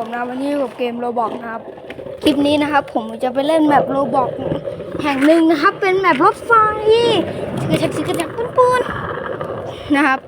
ผมนะวันนี้กับเกมโรบอกนะครับ คลิปนี้นะครับ ผมจะไปเล่นแมปโรบอกแห่งหนึ่งนะครับ เป็นแมปรถไฟกระชักซิกระจักปุ้นปุนๆนะครับ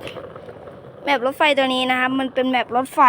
แมปรถไฟตัวนี้นะครับ มันเป็นแมปรถไฟ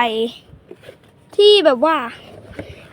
ที่แบบว่า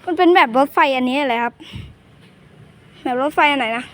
มันเป็นแมปรถไฟอันนี้แหละครับแมปรถไฟอันไหนนะ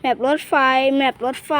แมปรถไฟแมปรถไฟ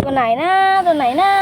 ตัวไหนนะตัวไหนนะ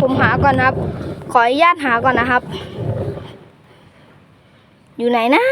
ผมหาก่อนครับ ขออนุญาตหาก่อนนะครับ อยู่ไหนนะ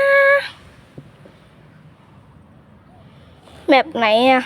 แมปไหนอะ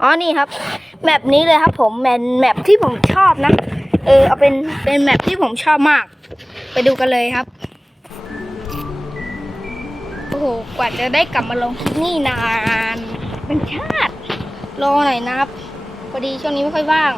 อ๋อนี่ครับแมปนี้เลยครับผมแมนแมปที่ผมชอบนะเออเอาเป็นเป็นแมปที่ผมชอบมาก ไปดูกันเลยครับโอ้โหกว่าจะได้กลับมาลงคลิปนี่นานเป็นชาติรอหน่อยนะครับพอดีช่วงนี้ไม่ค่อยว่าง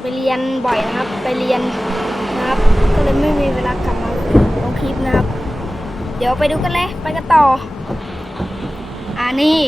ไปเรียนบ่อยนะครับ ไปเรียนนะครับ ก็เลยไม่มีเวลากลับมาลงคลิปนะครับ เดี๋ยวไปดูกันเลย ไปกันต่อ อ่านี่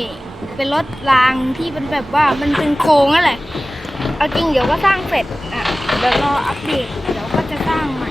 เป็นรถรางที่เป็นแบบว่ามันเป็นโค้งนั่นแหละ เอาจริงเดี๋ยวก็สร้างเสร็จอะเดี๋ยวรออัปเดตเดี๋ยวก็จะสร้างใหม่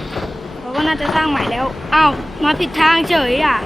เพราะว่าน่าจะสร้างใหม่แล้วอ้าวมาผิดทางเฉยอะ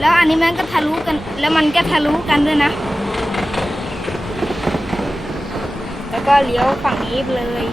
แล้วอันนี้มันก็ทะลุกัน แล้วมันก็ทะลุกันด้วยนะ แล้วก็เลี้ยวฝั่งนี้เลย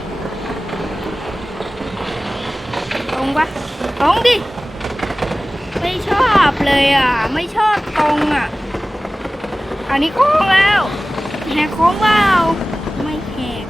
ตรงปะตรงดิ ไม่ชอบเลยอะ ไม่ชอบตรงอะ อันนี้โค้งแล้ว แหกโค้งเปล่าไม่แหก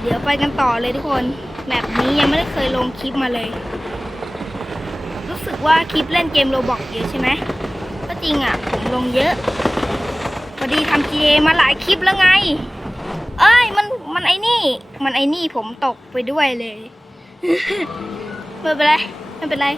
เดี๋ยวไปกันต่อเลยทุกคน แบบนี้ยังไม่ได้เคยลงคลิปมาเลย รู้สึกว่าคลิปเล่นเกมโรบอกเยอะใช่ไหมก็จริงอะ ผมลงเยอะ อดีทำ GA มาหลายคลิปแล้วไง เอ้ยมันมันไอ้นี่ มันไอ้นี่ผมตกไปด้วยเลย ไม่เป็นไรไม่เป็นไร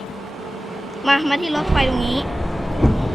มามาที่รถไฟตรงนี้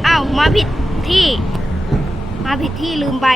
อ้าวมาผิดที่ มาผิดที่ลืมไป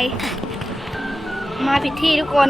มาผิดที่ทุกคน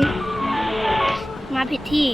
มาผิดที่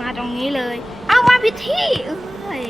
มาตรงนี้เลยอ้าวมาผิดที่เอ้ย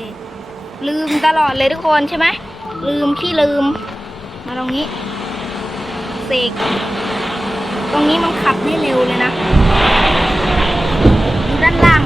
ลืมตลอดเลยทุกคนใช่ไหมลืมขี้ลืม มาตรงนี้ เสกตรงนี้มันขับได้เร็วเลยนะดูด้านล่าง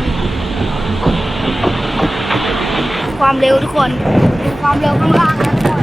ความเร็วทุกคนดูความเร็วข้างล่างนะทุกคน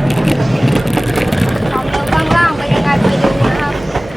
ความเร็วข้างล่างเป็นยังไงไปดูนะครับ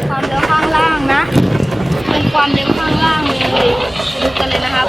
ความเร็วข้างล่างนะ เป็นความเร็วข้างล่างเลยดูกันเลยนะครับ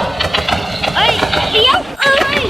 เอ้ยเลี้ยวเอ้ย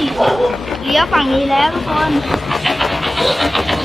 เลี้ยวฝั่งนี้แล้วทุกคน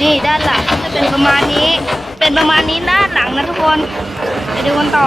นี่ด้านหลังจะเป็นประมาณนี้ เป็นประมาณนี้ด้านหลังนะทุกคน ไปดูกันต่อ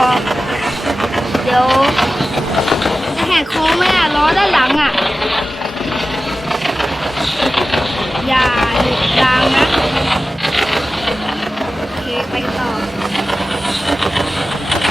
เดี๋ยว จะแหกโค้งไหมอะล้อด้านหลังอะ อย่าหยุดยางนะ โอเค ไปต่อ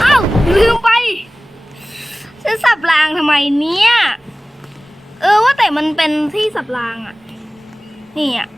อ้าว ลืมไปจะสับรางทำไมเนี่ย เออว่าแต่มันเป็นที่สับรางอะ นี่อะ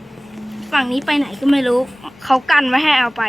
ฝั่งนี้ไปไหนก็ไม่รู้ เขากั้นไม่ให้เอาไป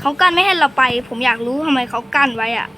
เขากั้นไม่ให้เราไป ผมอยากรู้ทำไมเขากั้นไว้อะ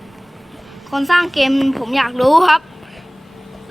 คนสร้างเกมผมอยากรู้ครับ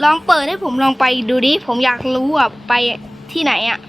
ลองเปิดให้ผมลองไปดูดิ ผมอยากรู้อะไปที่ไหนอะ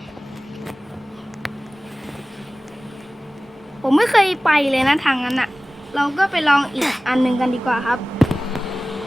ผมไม่เคยไปเลยนะทางนั้นอะ เราก็ไปลองอีกอันหนึ่งกันดีกว่าครับ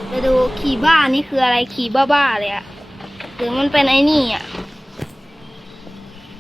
ไปดูขี่บ้านี่คืออะไรขี่บ้าๆเลยอะ หรือมันเป็นไอ้นี่อะ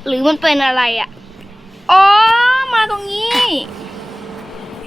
หรือมันเป็นอะไรอะ อ๋อ มาตรงนี้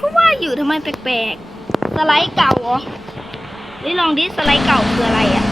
ก็ว่าอยู่ทำไมแปลกๆ สไลด์เก่าเหรอนี่ลองดิสไลด์เก่าคืออะไรอะ่ะ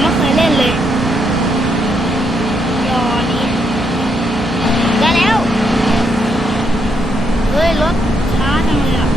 ไม่เคยเล่นเลยรอนี้ได้แล้ว เฮ้ย รถช้าจังเลยอะ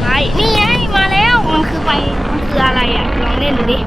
ไป นี่ไงมาแล้ว มันคือไป มันคืออะไรอะ่ะ ลองเล่นดูดิ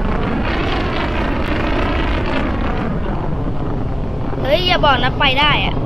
เฮ้ย อย่าบอกนะไปได้อะ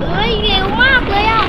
เฮ้ยเร็วมากเลยอะ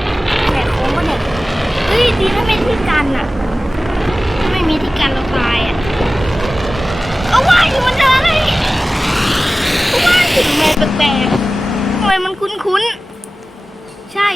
แหกโค้งก็เนี่ยเฮ้ยดีถ้าไม่ที่กันอะถ้าไม่มีที่กันเราตายอะเอาว่าอยู่มันเจออะไรเอาว่าอยู่ทำไมแปลกๆทำไมมันคุ้นๆ ใช่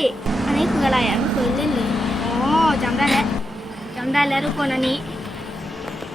อันนี้คืออะไรอะไม่เคยเล่นเลยอ๋อจำได้แล้วจำได้แล้วทุกคนอันนี้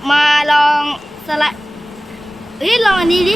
มาลองสไลด์เฮ้ยลองอันนี้ดิ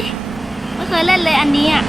ไม่เคยเล่นเลยอันนี้อะ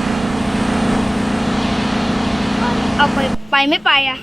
เอาไปไปไม่ไปอะ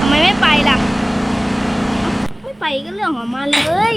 ทำไมไม่ไปล่ะ ไม่ไปก็เรื่องของมันเลย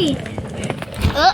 เออ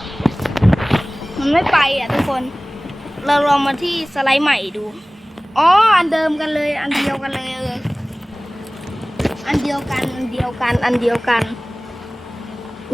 มันไม่ไปอะทุกคน เราลองมาที่สไลด์ใหม่ดู อ๋อ อันเดิมกันเลย อันเดียวกันเลยเอออันเดียวกัน อันเดียวกัน อันเดียวกัน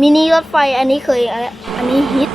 มินิรถไฟ อันนี้เคยอะอันนี้ฮิต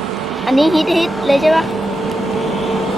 อันนี้ฮิตฮิตเลยใช่ปะ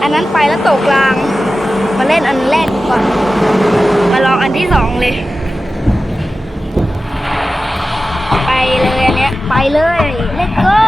อันนั้นไปแล้วตกราง มาเล่นอันแรกก่อน มาลองอันที่สองเลย ไปเลยอันเนี้ย ไปเลย let's go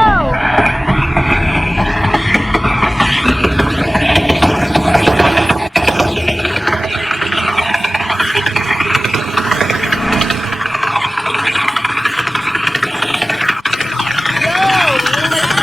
โย่ลงมาแล้ว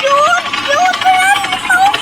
หยุดหยุดไปแล้วตก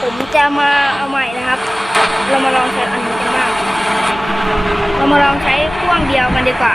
ผมจะมาเอาใหม่นะครับ เรามาลองใช้อันนี้กันบ้าง เรามาลองใช้พ่วงเดียวกันดีกว่า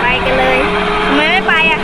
ไปกันเลยทำไมไม่ไปอะ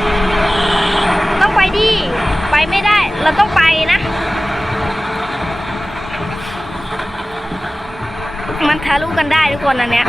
ต้องไปดิ ไปไม่ได้ เราต้องไปนะ มันทะลุกันได้ทุกคนอันเนี้ย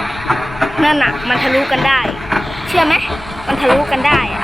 นั่นน่ะ มันทะลุกันได้ เชื่อไหม มันทะลุกันได้อะ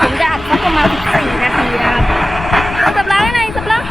ผมจะอัดสักประมาณ14นาทีนะครับสับล้างไหนสับล้าง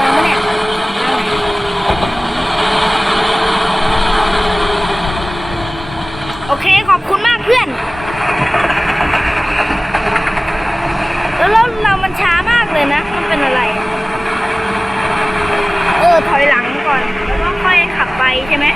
ล้างไหมเนี่ยล้างไหน โอเค ขอบคุณมากเพื่อน แล้วแล้วเรามันช้ามากเลยนะ มันเป็นอะไร เออ ถอยหลังก่อน แล้วก็ค่อยขับไปใช่ไหม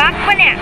บั๊กปะเนี่ย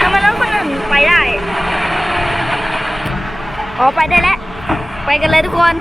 ทำไมรถคนอื่นไปได้ อ๋อไปได้แล้ว ไปกันเลยทุกคน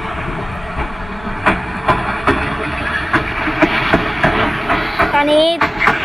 ตอนนี้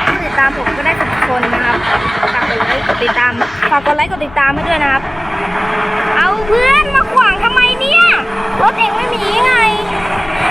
ผู้ติดตามผมก็ได้สิบคนนะครับฝากกดไลค์กดติดตามฝากกดไลค์กดติดตามให้ด้วยนะครับ เอาเพื่อนมาขวางทำไมเนี่ย รถเองไม่มีไง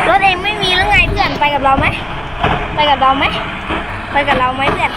รถเองไม่มีแล้วไงเพื่อนไปกับเราไหม ไปกับเราไหม ไปกับเราไหมเพื่อน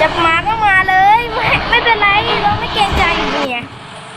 จะมาก็มาเลย ไม่ไม่เป็นไร เราไม่เกรงใจเนี่ย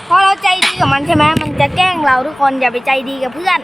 พอเราใจดีกับมันใช่ไหมมันจะแกล้งเราทุกคนอย่าไปใจดีกับเพื่อน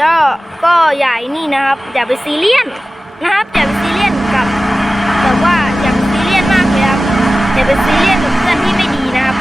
ย่อก็อย่านี่นะครับ อย่าไปซีเรียสนะครับอย่าไปซีเรียสกับแบบว่าอย่าไปซีเรียสมากเลยครับอย่าไปซีเรียสกับเพื่อนที่ไม่ดีนะครับ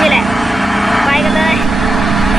นี่แหละ ไปกันเลย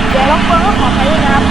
เดี๋ยวรบกวนก็ขอไปด้วยนะครับ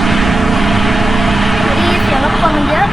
พอดีเสียงรบกวนมันเยอะ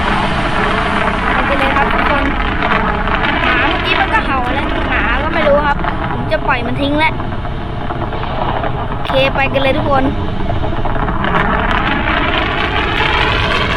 ไปกันเลยครับทุกคนหมาเมื่อกี้มันก็เห่าแล้วหมาก็ไม่รู้ครับ ผมจะปล่อยมันทิ้งแล้วโอเคไป กันเลยทุกคน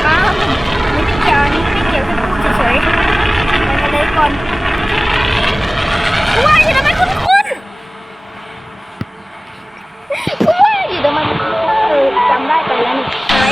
ป้าไม่ได้เกี่ยวอันนี้ไม่ได้เกี่ยวแค่พูดเฉยๆไปกันเลยก่อนว้ายทำไมคุณคุณว้ายอยู่ทำไมเออจำได้ไปแล้วนี่อะไร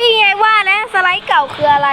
นี่ไงว่าแล้วสไลด์เก่าคืออะไร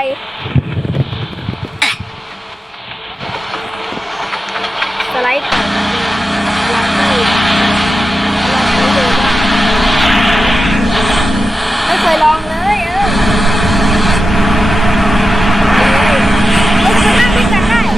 สไลด์ก่อนลองดูลองดูดูว่าไม่เคยลองเลยเออเออมันนั่งด้วยกันได้เหรอ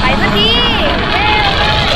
ไปสักทีเร็วเลย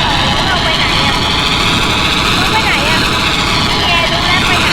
เอาแล้วเราไปไหนอะเราไปไหนอะนี่ไงรู้แล้วไปไหน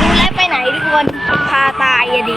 รู้แล้วไปไหนทุกคนพา ตายอะดิ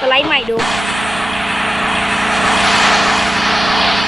สไลด์ใหม่ดู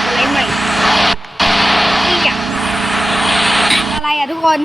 สไลด์ใหม่นี่อย่างอะไรอะทุกคน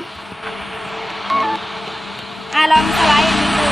อะลองสไลด์อันนี้ดู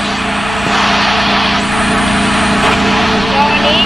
ลองอันนี้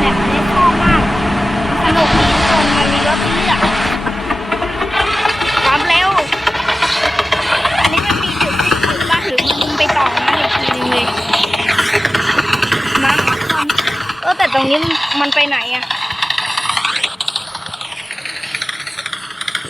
แบบอันนี้ชอบมากสนุกดีทุกคน นี้มันไปไหนอะ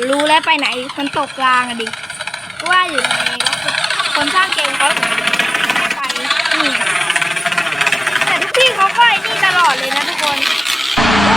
รู้แล้วไปไหน มันตกกลางอะดิ ว่าอยู่ในคนสร้างเกมเขาไม่ไปนี่แต่ทุกที่เขาก็ไอ้นี่ตลอดเลยนะทุกคน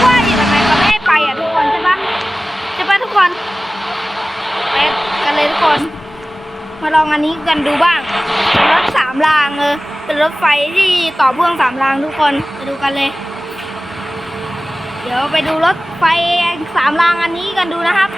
ว่าอยู่ทำไมเขาไม่ให้ไปอะทุกคนใช่ปะใช่ปะทุกคนไปกันเลยทุกคน มาลองอันนี้กันดูบ้างเป็นรถสามรางเออเป็นรถไฟที่ต่อพ่วงสามรางทุกคนไปดูกันเลย เดี๋ยวไปดูรถไฟสามรางอันนี้กันดูนะครับ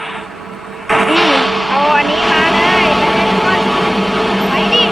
นี่เอาอันนี้มาเลยไปเลยทุกคนไปดิ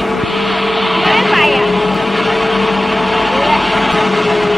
ไม่ได้ไปอะดูเลย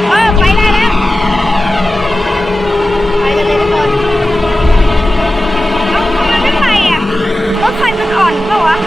เออไปได้แล้ว ไปกันเลยทุกคนเอ้าทำไมไม่ไปอะ รถไฟมันอ่อนเปล่าวะ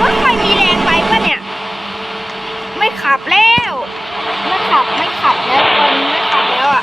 รถไฟมีแรงไปปะเนี่ย ไม่ขับแล้ว ไม่ขับไม่ขับแล้วคนไม่ขับแล้วอะ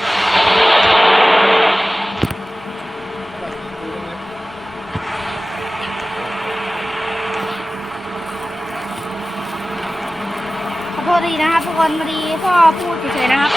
ขอโท ษทีนะครับทุกคนพอดีพ่อพูดเฉยๆนะครับ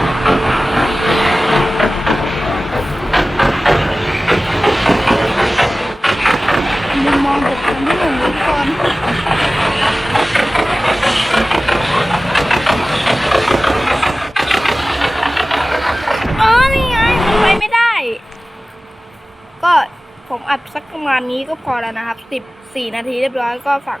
นี้ก็พอแล้วนะครับ 14 นาทีเรียบร้อยก็ฝาก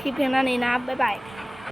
คลิปเพียงเท่านี้นะครับบ๊ายบาย